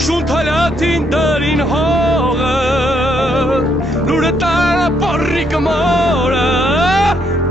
շունթալյատին դարին հողը լուրը տարա պարրի կմորը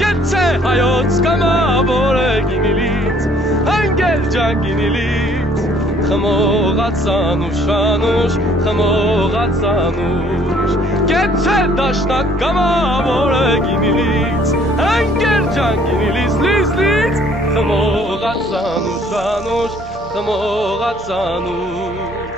կեցե հայոց կամավորը գինիլից հանգել ջան գինիլից խմողացան ուշանուշ խմողացանուշ կեցե դաշնակ կամավորը գինիլից հանգել ջան գինիլից լից լից խմողացան ուշանուշ խմողացանուշ